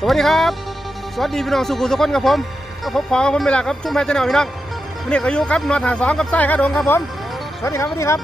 สวัสดีครับ สวัสดีพี่น้องสุขุมทุกคนครับผมก็พบพอกับผมเวลาครับชุ่มแม่เจ้าหน่อยพี่น้องวันนี้ก็อยู่ครับนอนหาสองกับไส้ข้าดงครับผม สวัสดีครับสวัสดีครับ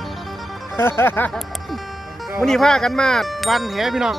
วันนี้พากันมาวันแหพี่น้อง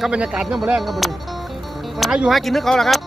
กับบรรยากาศย่ำแรงครับวันนี้มาหาอยู่หากินนึกเขาแหละครับ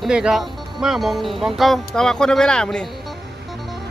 วันนี้ก็มามองมองเก่าแต่ว่าคนละเวลาวันนี้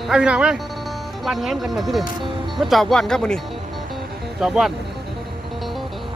เอาพี่น้องไหมวันแหมกันมาที่นี่มาจอบวันครับวันนี้ จอบวัน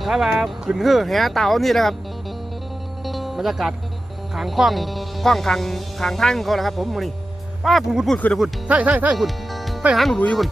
ถ้าว่าขึ้นคือแหเต่านี่แหละครับ รรยากาศขางคล้องคล้องขางขางทางเขาแหละครับผมวันนี้ว้าพุ่นพุ่นพุ่นขึ้นนะพุ่นใช่ใช่ใช่พุ่นใช่หางหนูหลุยพุ่น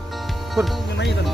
ยังไม่ตัน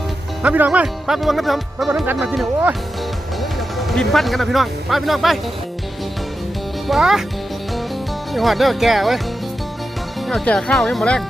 มาพี่น้องไปไปไปวังกันพี่น้องไปวังน้ำกันมาที่นี่โอ้ยดินพันกันนะพี่น้องไปพี่น้องไปว้านี่หอดเด้อแก่เว้ยเด้อแก่ข้าวยังมาแรง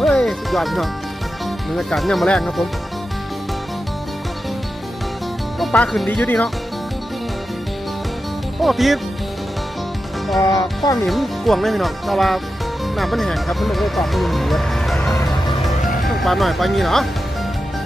เฮ้ยยอดพี่น้องบรรยากาศยังมาแรงครับผมก็ปลาขึ้นดีอยู่ดีเนาะ ปกติเอ่อข้องนี่มันกวางเลยพี่น้องแต่ว่าน้ำมันแห้งครับมันเลยตอกมันอยู่นี่เยอะต้องปลาหน่อยปลางี้เหรอ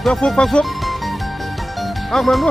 เพื่อฟุกเพื่อฟุกเอาเมืองดู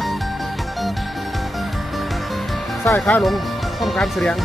ใส่ขาลงทำการเสียง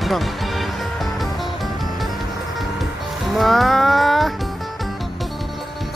พี่น้องมา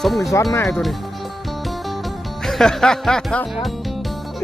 สมหนึ่งซ้อนหน้าไอ้ตัวนี้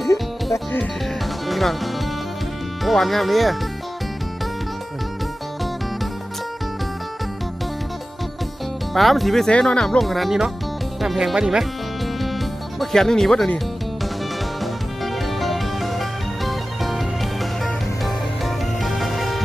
นี่น้องเมื่อวานงามนี้ปลามันสีไปเซ่เนาะน้ำลงขนาดนี้เนาะน้ำแพงปะนี่ไหมมาเขียนนี่หนีวัดอันนี้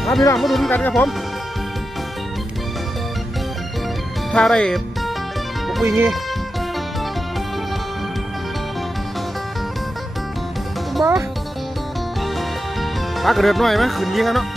มาพี่น้องมาดูกันครับผมถ้าได้บุกวิ่งงี้ ปลากระเดือดหน่อยไหมขืนนยี่ครับเนาะ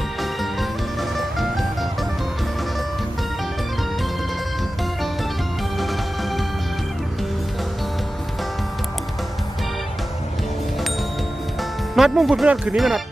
น็อตมุ่งคุณเพื่อนคืนนี้กันน็อต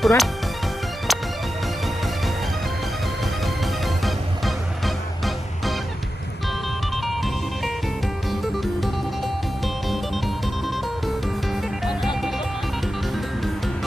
พุ่นนะเอาไหม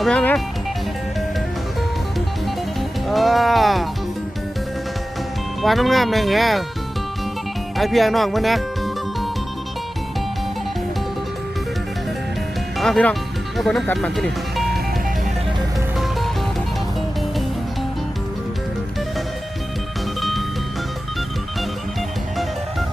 ไหมอ่าวานน้ำงามๆนะเฮียไอพี่ไอ้น้องเพื่อนนะเอาพี่น้องก็เบิ่งน้ำกันมันที่นี่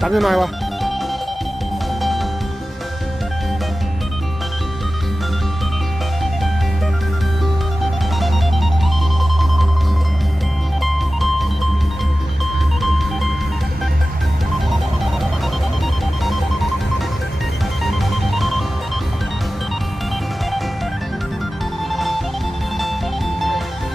ตามจะหน่อยวะ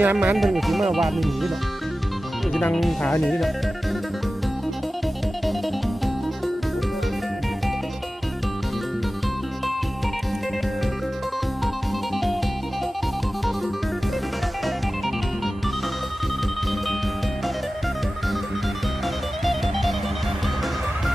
นี่น้ำมันเพิ่นก็สิมาวาดนี่หนีเนาะนี่สินั่งผาหนีเนาะ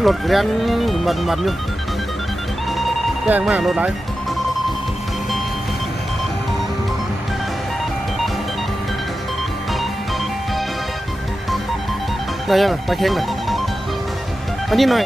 รถเรียนมันมันอยู่แจ้งมากรถไหลายได้ยังอะปลาเค็งหน่อยอันนี้หน่อย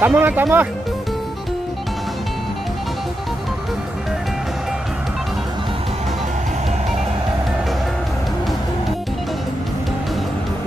ตามมาตามมา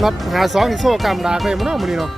น็อตหาสองที่โซ่กำดากเลยมันเนาะมันนี่เนาะ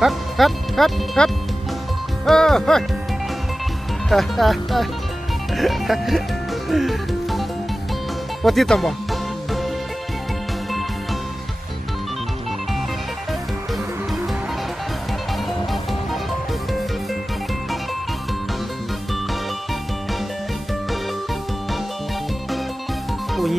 คัดคัดคัดคัดเออเฮ้ยว่าที่ตำบ่โอ้ย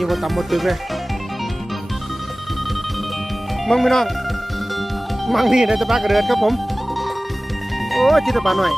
ว่าตำหมดตึกเลยมังพี่น้องมังนี่นะจะปลากระเดิดครับผม โอ้ยจิตตปลาหน่อย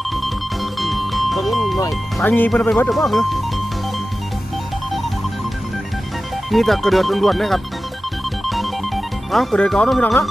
ตรงนี้หน่อยปลางี้เพิ่นเอาไปเบิดหรือเปล่าเหรอมีแต่กระเดือดล้วนๆนะครับเอากระเดือดเก่าเนาะพี่น้องเนาะ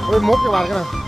เอาไปมกจังหวัดกันนะ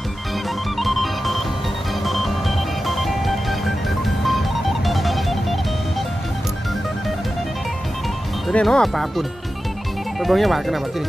จะได้เนาะปลาคุณไปเบิ่งจังหวัดกันนะบัดนี่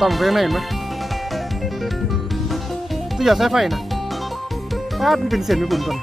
ต้องไปข้างในเห็นไหมตัวอย่าใช้ไฟนะป้ามันเป็นเส้นไม่บุญก่อ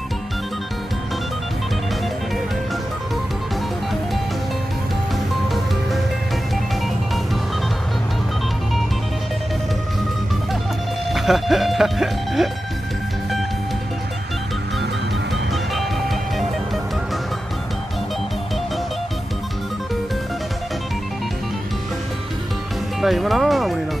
ได้มาเนาะวันนี้เนาะ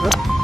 เฮ้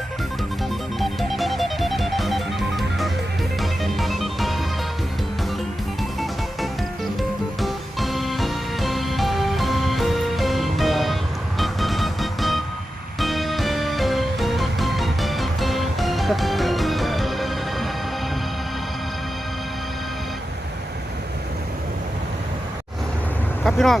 น้อง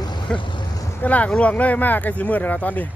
เวลากลวงเลยมากใกล้สีมืดแล้วตอนนี้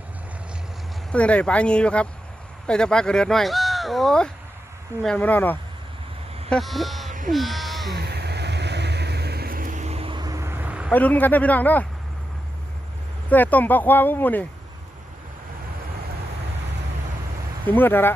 เพิ่งได้ปลางีอยู่ครับได้จะปลากระเดือดน้อย โอ้ยแมนมานอนเนาะไปดุนกันได้พี่น้องเด้อแต่ต้มปลาควาพวุ้มูนี่สีมืดแล้วละ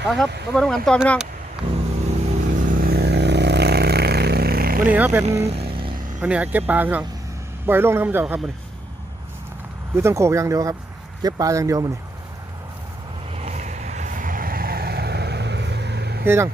ไปครับมาดูกันต่อพี่น้องวันนี้มาเป็น อันนี้เก็บปลาพี่น้องบ่อยลงนะครับเจ้าครับวันนี้อยู่ต้นโขกอย่างเดียวครับ เก็บปลาอย่างเดียวมันนี่เฮ้ยจัง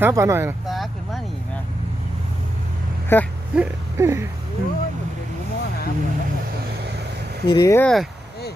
หาปลาหน่อยนะตาขึ้นมานี่แม่ฮะโอ้ยมันเดี๋ยวดูหม้อหาหมดแล้วนี่ดิเอ้ย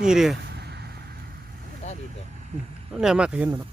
นี่ดิตาดีเด้อแน่มากก็เห็นแล้วเนาะ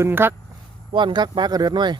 ขึ้นคักว่านคักปลากระเดือดหน่อย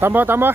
ตามบ่ตามบ่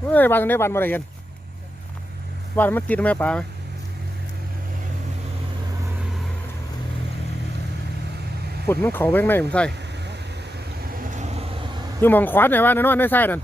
เฮ้ยบ้านตรงนี้บ้านมาได้เห็นบ้านมันติดไหมป่าไหมฝนมันเขาไปข้างในผมใส่อยู่มองขวานไหนวะในนอนในไส้นั่น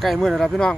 ใกล้มือแล้วครับพี่น้อง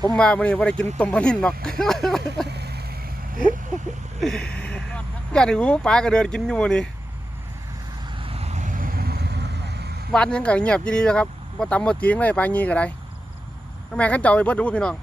ผมมาวันนี้ว่าได้กินต้มปลานิ่นหรอกอยากให้หูปลากระเดินกินอยู่มื้อนี้วันยังก็เงียบดีๆอยู่ครับบ่ตำบ่เตียงเลยปลางี้ก็ได้แม่ขันเจ้าไปเบิดดูพี่น้อง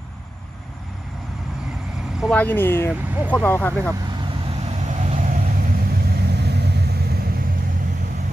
เพราะว่ายู่นี่โอ้คนเอาคักเลยครับ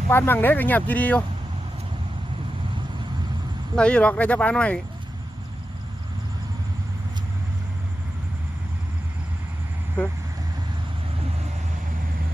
บ้านบางเด็กก็เงียบดีๆอยู่ ไหนอยู่หรอกได้จะปลาหน่อย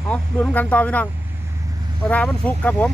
เอาดูน้ำกันต่อพี่น้องเวลามันฟุกครับผม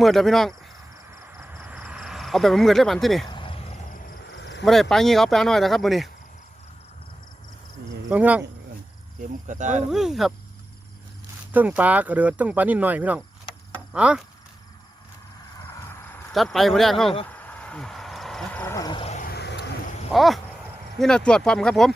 มืดแล้วพี่น้อง เอาแบบมืดเลยบันที่นี่ไม่ได้ไปงี้เขาไปเอาหน่อยนะครับมือนี้เบิ่งพี่น้องเต็มกระตาเอ้ยครับตึ้งปลากระเดือดตึ้งปลานิ่นหน่อยพี่น้องเอะ จัดไปมาแดงเขาอ๋อ นี่นะจวดพร้อมครับผม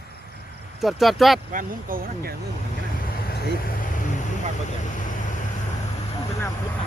จวดจวดจวดบ้านมุ้งเก่านะแกมือเหมือนกันนะใช่มุ้งบ้านบ่แก่เป็นน้ำพุทธมัน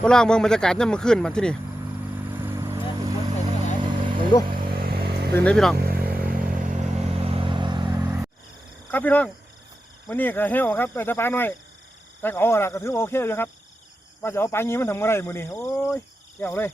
ก็ลองเมืองบรรยากาศเนี่ยมันขึ้นมันที่นี่ลองดูเป็นไงพี่น้อง ครับพี่น้องวันนี้ก็เฮลครับแต่จะปลาหน่อย แต่ก็เอาละก็ถือโอเคอยู่ครับ ว่าจะเอาปลางี้มันทำอะไรมือนี่โอ้ยเกี่ยวเลย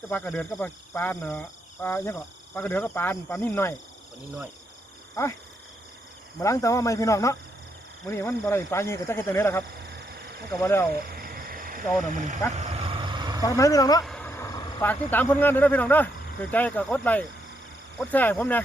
จะปลากระเดือนก็ปลาปลาเนื้อปลาลาเนี่ยงก็ปลากระเดือกก็ปลาปลานิ่นหน่อยวันนี้น้อยมาล้างแต่ว่าไม่พี่น้องเนาะมื้อนี้มันบ่ได้ปลานี่ก็จักเฮ็ดจังได๋ล่ะครับมันก็บ่แล้วเอาน่ะมื้อนี้ไปฝากมาให้พี่น้องเนาะฝากติดตามผลงานด้วยนะพี่น้องเด้อถือใจก็กดไลค์กดแชร์ให้ผมเนี่ย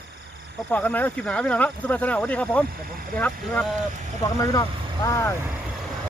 พบกันใหม่ในคลิปหน้าพี่น้องเนาะสุภาพชาแนลสวัสดีครับผมสวัสดีครับสวัสดีครับพบกันใหม่พี่น้องบาย